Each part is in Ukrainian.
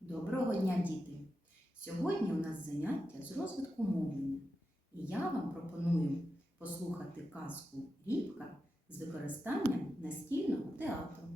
Доброго дня, діти! Сьогодні у нас заняття з розвитку мовлення, і я вам пропоную послухати казку Рібка з використанням настільного театру.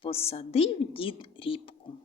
Посадив дід рібку.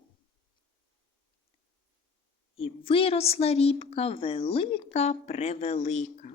І виросла рібка велика превелика.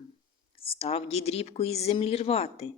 Став дід рібку із землі рвати.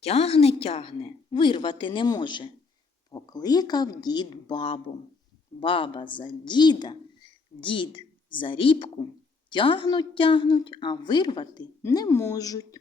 Тягне, тягне, вирвати не може. Покликав дід бабу. Баба за діда, дід за рібку. Тягнуть, тягнуть, а вирвати не можуть.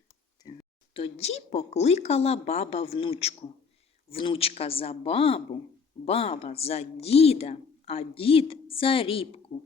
Тоді покликала баба внучку. Внучка за бабу, баба за діда, а дід за рібку.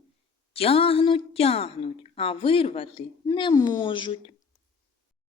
Тягнуть, тягнуть, а вирвати не можуть.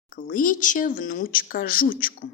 Кличе внучка жучку.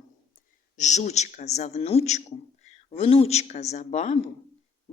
Жучка за внучку, внучка за бабу,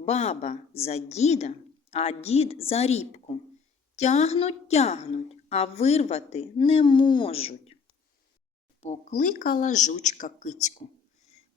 баба за діда, а дід за рібку. Тягнуть, тягнуть, а вирвати не можуть. Покликала жучка кицьку.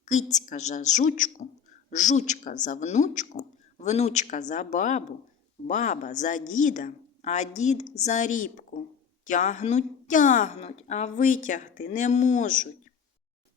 Кицька за жучку, жучка за внучку, внучка за бабу, баба за діда, а дід за рібку. Тягнуть, тягнуть, а витягти не можуть.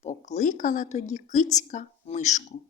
Покликала тоді кицька мишку.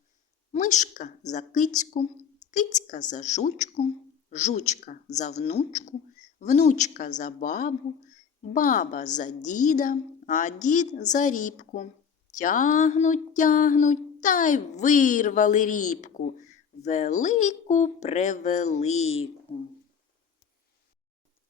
Мишка за кицьку, кицька за жучку, жучка за внучку, внучка за бабу, баба за діда, а дід за рібку. Тягнуть, тягнуть та й вирвали рібку. Велику превелику.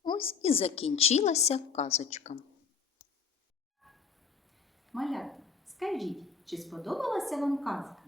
Ось і закінчилася казочка. Малята, скажіть, чи сподобалася вам казка?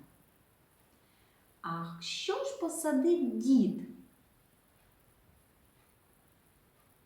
А що ж посадив дід?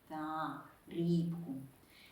Так, рібку.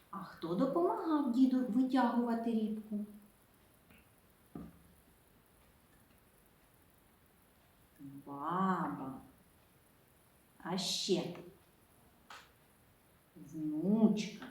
А хто допомагав діду витягувати рібку? Баба. А ще внучка.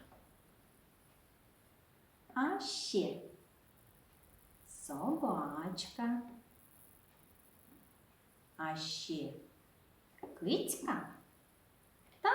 А ще собачка. А ще кицька та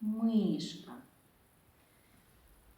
мишка.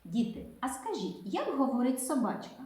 Діти, а скажіть, як говорить собачка?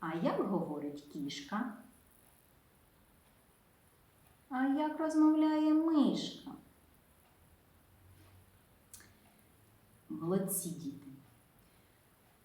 А як говорить кішка? А як розмовляє мишка? Молодці діти.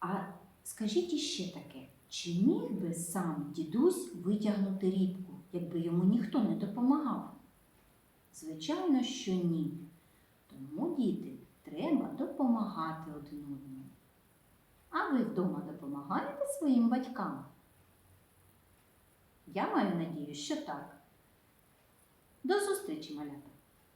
А скажіть іще таке, чи міг би сам дідусь витягнути рібку, якби йому ніхто не допомагав? Звичайно, що ні. Тому, діти, треба допомагати один одному. А ви вдома допомагаєте своїм батькам? Я маю надію, що так. До зустрічі, малята!